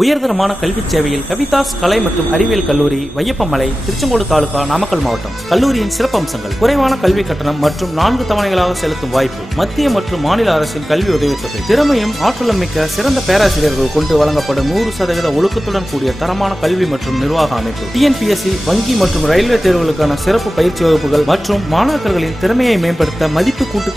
உயர்தரமான கல்வி சேவையில் கவிதாஸ் கலை மற்றும் அறிவியல் கல்லூரி வையப்பமலை திருச்செங்கோடு தாலுகா நாமக்கல் மாவட்டம். கல்லூரியின் சிறப்பம்சங்கள். குறைவான கல்வி கட்டணம் மற்றும் நான்கு தவணைகளாக செலுத்தும் வாய்ப்பு. மத்திய மற்றும் மாநில அரசின் கல்வி உதவித்தொகை திறமையும் ஆற்றலும் மிக்க சிறந்த பேராசிரியர்கள் கொண்டு வழங்கப்படும் நூறு சதவீத ஒழுக்கத்துடன் கூடிய தரமான கல்வி மற்றும் நிர்வாக அமைப்பு. டிஎன்பிஎஸ்சி வங்கி மற்றும் ரயில்வே தேர்வுகளுக்கான சிறப்பு பயிற்சி வகுப்புகள் மற்றும் மாணாக்கர்களின் திறமையை மேம்படுத்த மதிப்பு கூட்டு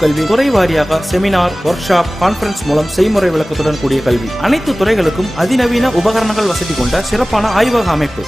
கல்வி துறை வாரியாக செமினார் ஒர்க் ஷாப் கான்பரன்ஸ் மூலம் செய்முறை விளக்கத்துடன் கூடிய கல்வி. அனைத்து துறைகளுக்கும் அதிநவீன உபகரணங்கள் வசதி கொண்ட சிறப்பான ஆய்வக அமைப்பு.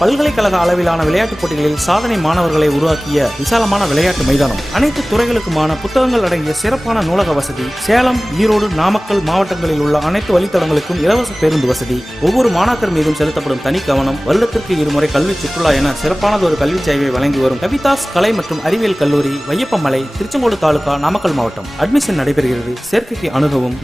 பல்கலைக்கழக அளவிலான விளையாட்டுப் போட்டிகளில் சாதனை மாணவர்களை உருவாக்கிய விசாலமான விளையாட்டு மைதானம். அனைத்து துறைகளுக்குமான புத்தகங்கள் அடங்கிய சிறப்பான நூலக வசதி. சேலம் ஈரோடு நாமக்கல் மாவட்டங்களில் உள்ள அனைத்து வழித்தடங்களுக்கும் இலவச பேருந்து வசதி. ஒவ்வொரு மாணாக்கர் மீதும் செலுத்தப்படும் தனி கவனம் வருடத்திற்கு இருமுறை கல்வி சுற்றுலா என சிறப்பானது ஒரு கல்வி சேவை வழங்கி வரும் கவிதாஸ் கலை மற்றும் அறிவியல் கல்லூரி வையப்பமலை திருச்செங்கோடு தாலுகா நாமக்கல் மாவட்டம். அட்மிஷன் நடைபெறுகிறது. சேர்க்கைக்கு அணுகவும்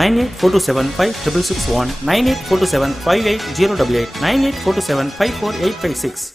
nine eight four two seven five triple six one nine eight four two seven five eight zero double eight nine eight four two seven five four eight five six